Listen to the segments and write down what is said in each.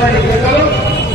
చేసినటువంటి ప్రజలు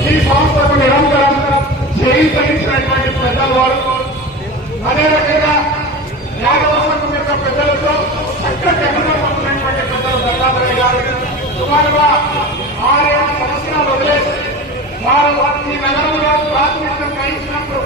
ఈ సంస్థకు నిరంతరం చేయించినటువంటి పెద్దలు వారు అదే రకంగా యాదవసంఘం యొక్క పెద్దలతో చక్కటి అభినందించినటువంటి పెద్దలు దత్తాత్రేయ గారు సుమారుగా ఆరేడు సంవత్సరాలు వదిలేసి వారు ఈ నగరంలో ప్రాతినిధ్యం వహించినప్పుడు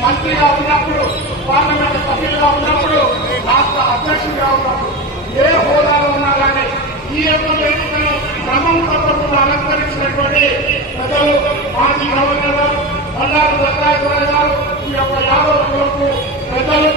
మంత్రిగా ఉన్నప్పుడు పార్లమెంట్ సభ్యులుగా ఉన్నప్పుడు రాష్ట్ర అధ్యక్షుడిగా ఉన్నప్పుడు ఏ హోదాలో ఉన్నా కానీ ఈ యొక్క వేదికను క్రమం తప్పకుండా అలంకరించినటువంటి ప్రజలు మాజీ గవర్నర్ బండారు దత్తాత్రేయ గారు ఈ యొక్క యాదవ ప్రజలు పెద్దలు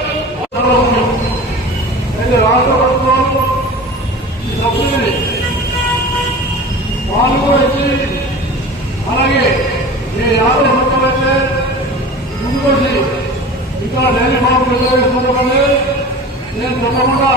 అయితే రాష్ట్ర ప్రభుత్వం ఈ సభ్యుల్ని పాల్గొని అలాగే ఏ యాభై మొక్కలైతే ముందుకొచ్చి ఇంకా డైరీ ఫామ్ నిర్వహిస్తున్నామని నేను తప్పకుండా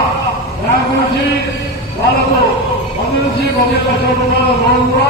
బ్యాంకు నుంచి వాళ్ళతో పది నుంచి పది లక్షల రూపాయల లోన్ కూడా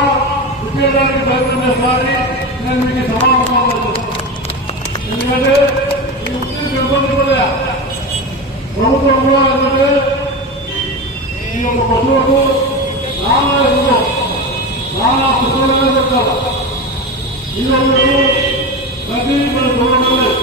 ఇప్పించడానికి ప్రయత్నం చేస్తారని నేను మీకు సమావేశంలో చేస్తాను ఎందుకంటే ఈ ఉద్యోగం ఇబ్బంది కూడా ప్రభుత్వం కూడా ఏంటంటే ఈ యొక్క పశువులకు నానా ఎంతో నానా పుస్తకాలుగా చెప్తారు ఈరోజు నది మన చూడలేదు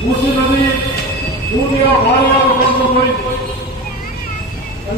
మూసి నది పూర్తిగా భారీగా కొంత పోయింది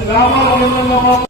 గ్రామాల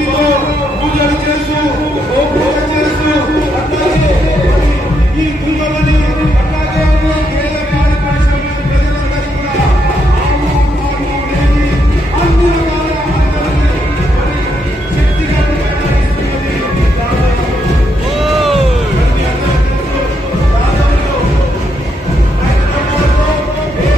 অবস্থিত পূজারী চেসু ও